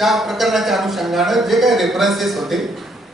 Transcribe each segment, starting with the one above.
त्या प्रकरणाच्या अनुषंगानं जे काही रेफरन्सेस होते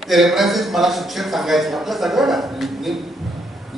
ते रेफरन्सेस मला शिक्षक सांगायचे. आपल्या सगळ्यांना मी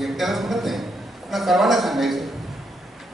एकट्यालाच म्हणत नाही. आपल्या सर्वांना सांगायचे.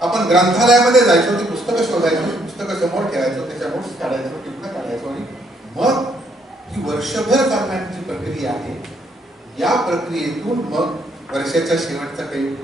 आपण ग्रंथालयामध्ये जायचो ती पुस्तकं शोधायचो पुस्तकं समोर ठेवायचो त्याच्या नोट्स काढायचो टिपणं काढायचो आणि मग ही वर्षभर चालणारी प्रक्रिया आहे. या प्रक्रियेतून मग वर्षाच्या शेवटचा काही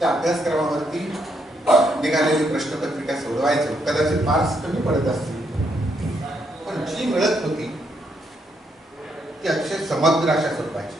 त्या अभ्यासक्रमावरती निघालेली प्रश्नपत्रिका सोडवायचो. कदाचित मार्क्स कमी पडत असतील. मिळत होती ती अतिशय समग्र अशा स्वरूपाची.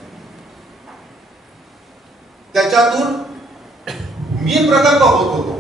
त्याच्यातून मी प्रगल्भ होत होतो.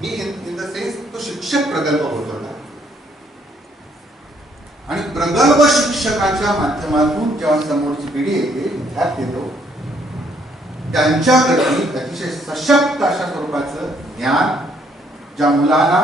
मी इन द सेन्स तो शिक्षक प्रगल्भ होत होता. आणि प्रगल्भ शिक्षकाच्या माध्यमातून जेव्हा समोरची पिढी येते विद्यार्थी येतो त्यांच्याकडे अतिशय सशक्त अशा स्वरूपाचं ज्ञान ज्या मुलाला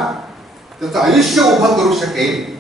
त्याचं आयुष्य उभं करू शकेल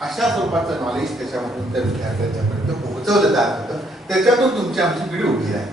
अशा स्वरूपाचं नॉलेज त्याच्यामधून त्या विद्यार्थ्यांच्यापर्यंत पोहोचवलं जात होतं. त्याच्यातून तुमची आमची पिढी उभी आहे.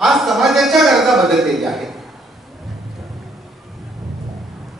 आज समाजाच्या गरजा बदललेल्या आहेत.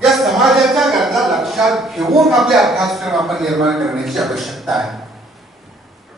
या समाजाच्या गरजा लक्षात घेऊन आपले अभ्यासक्रम आपण निर्माण करण्याची आवश्यकता आहे.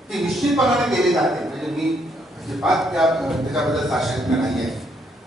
ती निश्चितपणाने केली जाते. म्हणजे मी अजिबात त्या त्याच्याबद्दल साशंक नाही आहे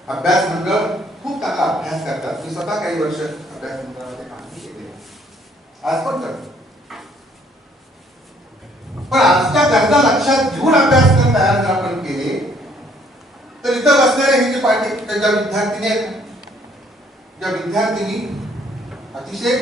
अभ्यास मंडळ खूप चांगला अभ्यास करतात. मी स्वतः काही वर्ष अभ्यास मंडळामध्ये काम आज पण करतो? पण आजच्या गरजा लक्षात घेऊन अभ्यासक्रम तयार जर आपण केले तर इथं बसणाऱ्या हे जे पाठी त्या ज्या विद्यार्थिनी आहेत ज्या विद्यार्थिनी अतिशय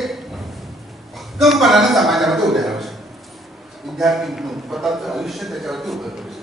भक्कमपणाने समाजामध्ये उभ्या राहू शकतात. विद्यार्थी म्हणून स्वतःचं आयुष्य त्याच्यावरती उभं करू शकतात.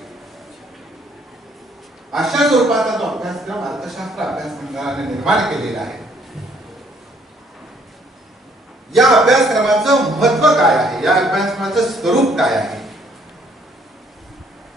अशा स्वरूपाचा जो अभ्यासक्रम अर्थशास्त्र अभ्यास मंडळाने निर्माण केलेला आहे या अभ्यासक्रमाचं महत्त्व काय आहे? या अभ्यासक्रमाचं स्वरूप काय आहे?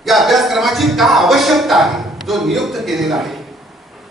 या अभ्यासक्रमाची का आवश्यकता आहे? जो नियुक्त केलेला आहे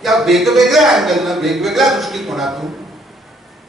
या वेगवेगळ्या अँगलनं वेगवेगळ्या दृष्टिकोनातून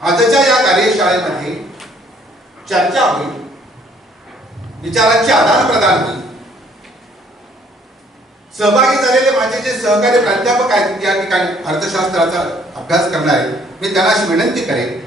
आजच्या या कार्यशाळेमध्ये चर्चा होईल. विचारांचे आदान प्रदान होईल. सहभागी झालेले माझे जे सहकारी प्राध्यापक आहेत या ठिकाणी अर्थशास्त्राचा अभ्यास करणारे मी त्यांना अशी विनंती करेन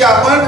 की आपण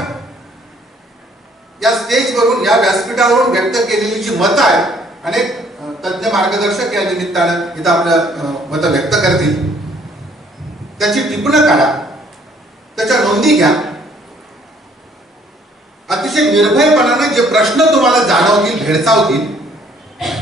या स्टेजवरून या व्यासपीठावरून व्यक्त केलेली जी मतं आहेत अनेक तज्ञ मार्गदर्शक या निमित्तानं इथं आपलं मतं व्यक्त करतील. त्याची टिपणं काढा. त्याच्या नोंदी घ्या. अतिशय निर्भयपणाने जे प्रश्न तुम्हाला जाणवतील भेडसावतील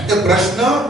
ते प्रश्न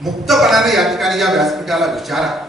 मुक्तपणाने या ठिकाणी या व्यासपीठाला विचारा.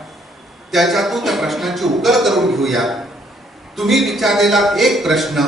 त्याच्यातून त्या प्रश्नांची उकल करून घेऊया. तुम्ही विचारलेला एक प्रश्न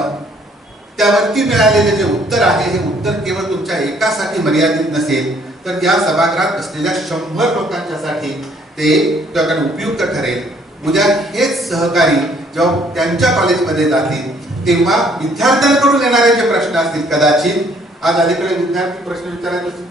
त्यावरती मिळालेले जे उत्तर आहे हे उत्तर केवळ तुमच्या एकासाठी मर्यादित नसेल तर या सभागृहात असलेल्या शंभर लोकांच्यासाठी ते त्याकडे उपयुक्त ठरेल. उद्या हेच सहकारी जेव्हा त्यांच्या कॉलेजमध्ये जातील तेव्हा विद्यार्थ्यांकडून येणारे जे प्रश्न असतील कदाचित आज अलीकडे विद्यार्थी प्रश्न विचारायचं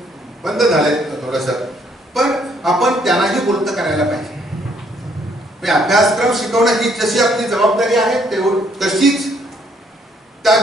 बंद झालंय थोडस. पण आपण त्यांनाही बोलत करायला पाहिजे. म्हणजे अभ्यासक्रम शिकवणं ही जशी आपली जबाबदारी आहे तेवढ तशीच त्या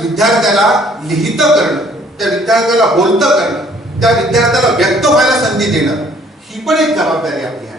विद्यार्थ्याला लिहित करणं त्या विद्यार्थ्याला बोलतं करणं त्या विद्यार्थ्याला व्यक्त व्हायला संधी देणं ही पण एक जबाबदारी आपली आहे.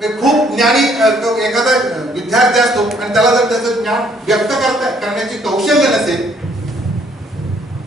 म्हणजे खूप ज्ञानी तो एखादा विद्यार्थी असतो आणि त्याला जर त्याचं ज्ञान व्यक्त करता करण्याची कौशल्य नसेल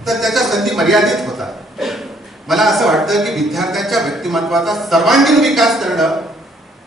तर त्याच्या संधी मर्यादित होतात. मला असं वाटतं की विद्यार्थ्यांच्या व्यक्तिमत्वाचा सर्वांगीण विकास करणं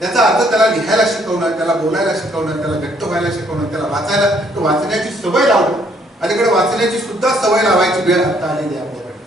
याचा अर्थ त्याला लिहायला शिकवणं त्याला बोलायला शिकवणं त्याला व्यक्त व्हायला शिकवणं त्याला वाचायला तो वाचण्याची सवय लावणं अलीकडे वाचण्याची सुद्धा सवय लावायची वेळ आता आलेली आहे आपल्याकडे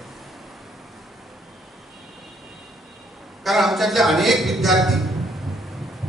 कारण आमच्यातले अनेक विद्यार्थी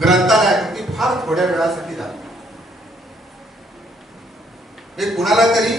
ग्रंथालयासाठी फार थोड्या वेळासाठी जातात. हे कुणाला तरी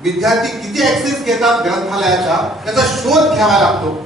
विद्यार्थी किती ऍक्सेस घेतात ग्रंथालयाचा त्याचा शोध घ्यावा लागतो.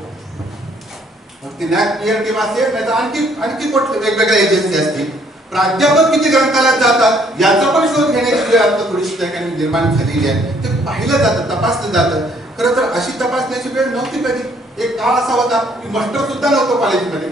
मग ती नॅक टीम असेल नाही तर आणखी आणखी कुठले वेगवेगळ्या एजन्सी असतील? प्राध्यापक किती ग्रंथालयात जातात याचा पण शोध घेण्याची आता थोडीशी त्या ठिकाणी निर्माण झालेली आहे. ते पाहिलं जातं तपासलं जातं. खरं तर अशी तपासण्याची वेळ नव्हती कधी. एक काळ असा होता की मास्टर सुद्धा नव्हतो कॉलेजमध्ये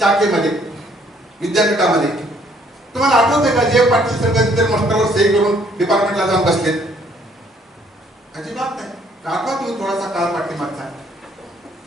शाखेमध्ये विद्यापीठामध्ये. तुम्हाला आठवतंय का जे पाटील सर कधीतरी मास्टरवर सही करून डिपार्टमेंटला जाऊन बसलेत? अजिबात नाही. दाखवा तुम्ही थोडासा काळ पाठीमागचा.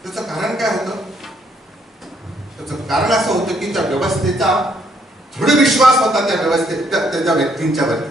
त्याचं कारण काय होतं? कारण असं होतं की त्या व्यवस्थेचा दृढ विश्वास होता त्या व्यवस्थेत त्या व्यक्तींच्या वरती.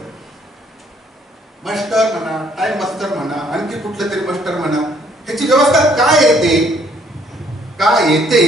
मास्टर म्हणा टाइम मास्टर म्हणा आणखी कुठलं तरी मास्टर म्हणा ह्याची व्यवस्था काय येते? काय येते?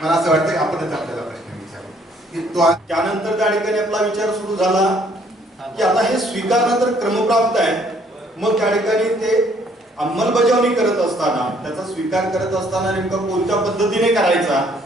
मला असं वाटतं आपणच आपल्याला प्रश्न विचारू. की त्यानंतर त्या ठिकाणी आपला विचार सुरू झाला. की आता हे स्वीकारणं तर क्रमप्राप्त आहे. मग त्या ठिकाणी ते अंमलबजावणी करत असताना त्याचा स्वीकार करत असताना नेमका कोणत्या पद्धतीने करायचा?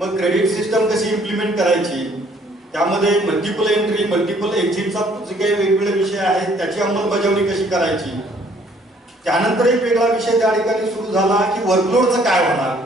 मग क्रेडिट सिस्टम कशी इम्प्लिमेंट करायची? त्यामध्ये मल्टिपल एंट्री मल्टिपल एक्झिटचा जे काही वेगवेगळे विषय आहेत त्याची अंमलबजावणी कशी करायची? त्यानंतर एक वेगळा विषय त्या ठिकाणी सुरू झाला की वर्कलोडचं काय होणार?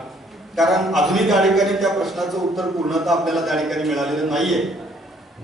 कारण अजूनही त्या ठिकाणी त्या प्रश्नाचं उत्तर पूर्णतः आपल्याला त्या ठिकाणी मिळालेलं नाहीये.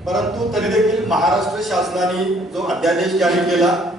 परंतु तरी देखील महाराष्ट्र शासनाने जो अध्यादेश जारी केला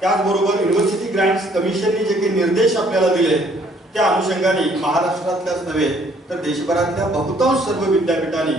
त्याचबरोबर युनिव्हर्सिटी ग्रँट्स कमिशनने जे काही निर्देश आपल्याला दिले त्या अनुषंगाने महाराष्ट्रातल्याच नव्हे तर देशभरातल्या बहुतांश सर्व विद्यापीठांनी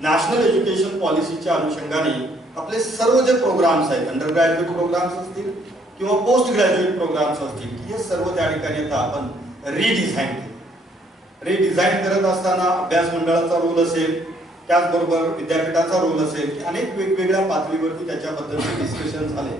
नॅशनल एज्युकेशन पॉलिसीच्या अनुषंगाने आपले सर्व जे प्रोग्राम्स आहेत अंडर ग्रॅज्युएट प्रोग्राम्स असतील किंवा पोस्ट ग्रॅज्युएट प्रोग्राम्स असतील हे सर्व त्या ठिकाणी आता आपण रिडिझाईन केले. रिडिझाईन करत असताना अभ्यास मंडळाचा रोल असेल त्याचबरोबर विद्यापीठाचा रोल असेल अनेक वेगवेगळ्या पातळीवरती त्याच्याबद्दलचे डिस्कशन झाले.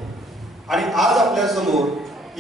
आणि आज आपल्यासमोर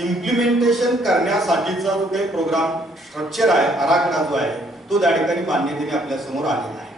इम्प्लिमेंटेशन करण्यासाठीचा जो काही प्रोग्राम स्ट्रक्चर आहे आराखडा जो आहे तो त्या ठिकाणी मान्यतेने आपल्यासमोर आलेला आहे.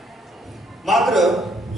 मात्र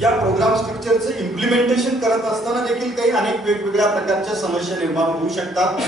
या प्रोग्राम स्ट्रक्चरचं इम्प्लिमेंटेशन करत असताना देखील काही अनेक वेगवेगळ्या प्रकारच्या समस्या निर्माण होऊ शकतात.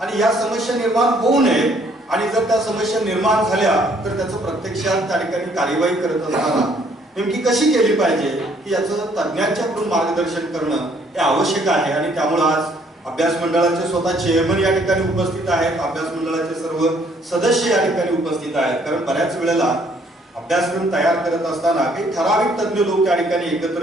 आणि या समस्या निर्माण होऊ नये आणि जर त्या समस्या निर्माण झाल्या तर त्याचं प्रत्यक्षात त्या ठिकाणी कार्यवाही करत असताना नेमकी कशी केली पाहिजे की याचं तज्ज्ञांच्याकडून मार्गदर्शन करणं हे आवश्यक आहे. आणि त्यामुळे आज अभ्यास मंडळाचे स्वतः चेअरमन या ठिकाणी उपस्थित आहेत. अभ्यास मंडळाचे सर्व सदस्य या ठिकाणी उपस्थित आहेत. कारण बऱ्याच वेळेला अभ्यासक्रम तयार करत असताना काही ठराविक तज्ञ लोक त्या ठिकाणी एकत्र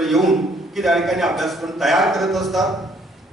येऊन की त्या ठिकाणी अभ्यासक्रम तयार करत असतात.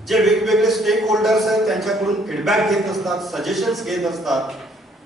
जे वेगवेगळे स्टेक होल्डर्स आहेत त्यांच्याकडून फीडबॅक घेत असतात सजेशन्स घेत असतात.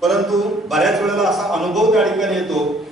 परंतु बऱ्याच वेळेला असा अनुभव त्या ठिकाणी येतो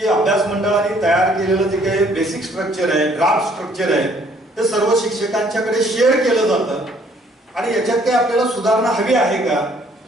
की अभ्यास मंडळाने तयार केलेलं जे काही बेसिक स्ट्रक्चर आहे ड्राफ्ट स्ट्रक्चर आहे ते सर्व शिक्षकांच्याकडे शेअर केलं जातं. आणि याच्यात काही आपल्याला सुधारणा हवी आहे का?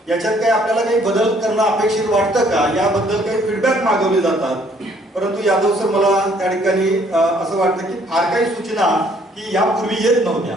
याच्यात काही आपल्याला काही बदल करणं अपेक्षित वाटतं का? याबद्दल काही फीडबॅक मागवले जातात. परंतु यादव सर मला त्या ठिकाणी असं वाटतं की फार काही सूचना की यापूर्वी येत नव्हत्या.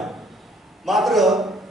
मात्र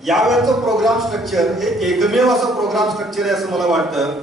यावेळचं प्रोग्राम स्ट्रक्चर हे एकमेव असं प्रोग्राम स्ट्रक्चर आहे असं मला वाटतं.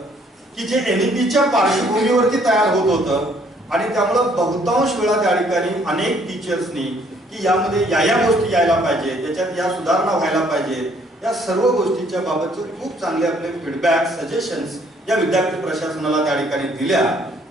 की जे एनईपीच्या पार्श्वभूमीवरती तयार होत होतं आणि त्यामुळं बहुतांश वेळा त्या ठिकाणी अनेक टीचर्सनी की यामध्ये या या गोष्टी यायला पाहिजे त्याच्यात या सुधारणा व्हायला पाहिजे या सर्व गोष्टींच्या बाबतचे खूप चांगले आपले फीडबॅक सजेशन्स या विद्यार्थी प्रशासनाला त्या ठिकाणी दिल्या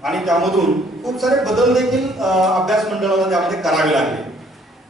आणि त्यामधून खूप सारे बदल देखील अभ्यास मंडळाला त्यामध्ये करावे लागले.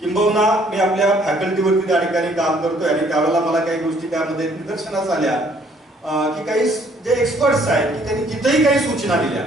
किंबहुना मी आपल्या फॅकल्टीवरती त्या ठिकाणी काम करतोय आणि त्यावेळेला मला काही गोष्टी त्यामध्ये निदर्शनास आल्या. की काही जे एक्सपर्ट्स आहेत की त्यांनी तिथेही काही सूचना दिल्या.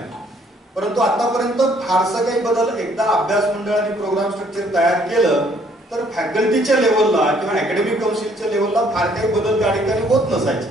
परंतु आतापर्यंत फारसं काही बदल एकदा अभ्यास मंडळाने प्रोग्राम स्ट्रक्चर तयार केलं तर फॅकल्टीच्या लेवलला किंवा अकॅडमिक काउन्सिलच्या लेवलला फार काही बदल त्या ठिकाणी होत नसायचे.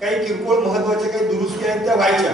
काही किरकोळ महत्त्वाच्या काही दुरुस्ती आहेत त्या व्हायच्या.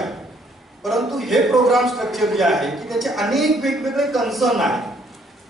परंतु हे प्रोग्राम स्ट्रक्चर जे आहे की त्याचे अनेक वेगवेगळे कन्सर्न आहेत.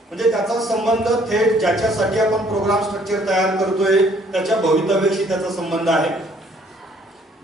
म्हणजे त्याचा संबंध थेट ज्याच्यासाठी आपण प्रोग्राम स्ट्रक्चर तयार करतोय त्याच्या भवितव्याशी त्याचा संबंध आहे.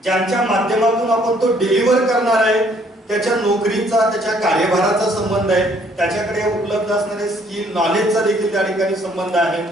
ज्यांच्या माध्यमातून आपण तो डिलिव्हर करणार आहे त्याच्या नोकरीचा त्याच्या कार्यभाराचा संबंध आहे त्याच्याकडे उपलब्ध असणारे स्किल नॉलेजचा देखील त्या ठिकाणी संबंध आहे.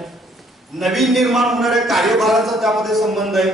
नवीन निर्माण होणाऱ्या कार्यभाराचा त्यामध्ये संबंध आहे.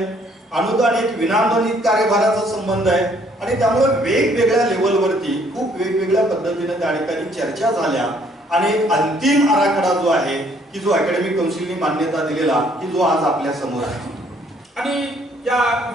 अनुदानित विनानुदानित कार्यभाराचा संबंध आहे. आणि त्यामुळे वेगवेगळ्या लेवलवरती खूप वेगवेगळ्या पद्धतीने त्या ठिकाणी चर्चा झाल्या. आणि अंतिम आराखडा जो आहे की जो अकॅडमिक काउन्सिलने मान्यता दिलेला की जो आज आपल्यासमोर आहे.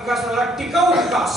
विकासाला टिकाऊ विकास.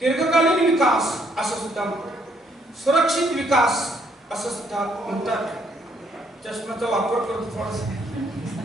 दीर्घकालीन विकास असं सुद्धा म्हणतात. सुरक्षित विकास असं सुद्धा म्हणतात. चष्म्याचा वापर करतो थोडस.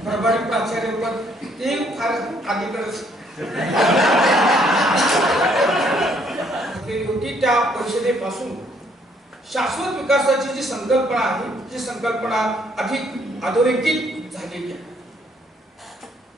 प्रभारी प्राचार्य पद ते फार अलीकडच. होती त्या परिषदेपासून शाश्वत विकासाची जी संकल्पना आहे ती संकल्पना अधिक अधोरेखित झालेली आहे.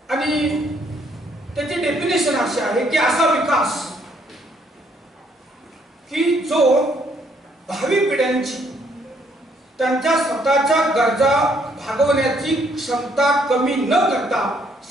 आणि त्याची डेफिनेशन अशी आहे की असा विकास की जो भावी पिढ्यांची त्यांच्या स्वतःच्या गरजा भागवण्याची क्षमता कमी न करता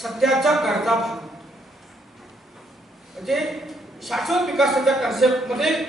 सध्याच्या गरजा भागवतो म्हणजे शाश्वत विकासाच्या कन्सेप्टमध्ये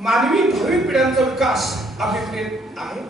मानवी भावी पिढ्यांचा विकास अभिप्रेत आहे.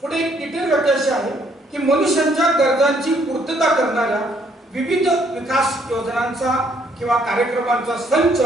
पुढे एक डिटेल अशी आहे. की मनुष्यांच्या गरजांची पूर्तता करणाऱ्या विविध विकास योजनांचा किंवा कार्यक्रमांचा संच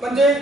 म्हणजे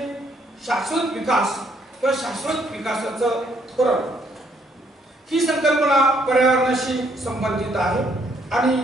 शाश्वत विकास किंवा शाश्वत विकासाचं धोरण. ही संकल्पना पर्यावरणाशी संबंधित आहे आणि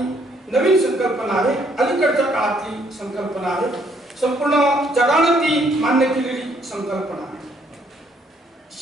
नवीन संकल्पना आहे. अलीकडच्या काळातली संकल्पना आहे. संपूर्ण जगानं ती मान्य केलेली संकल्पना आहे.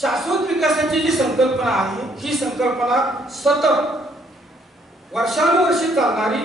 शाश्वत विकासाची जी संकल्पना आहे ही संकल्पना सतत वर्षानुवर्षी चालणारी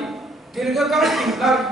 दीर्घकाळ टिकणारी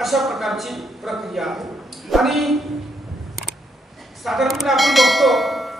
अशा प्रकारची प्रक्रिया आहे. आणि साधारणपणे आपण बघतो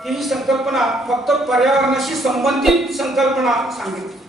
की ही संकल्पना फक्त पर्यावरणाशी संबंधित संकल्पना सांगितली.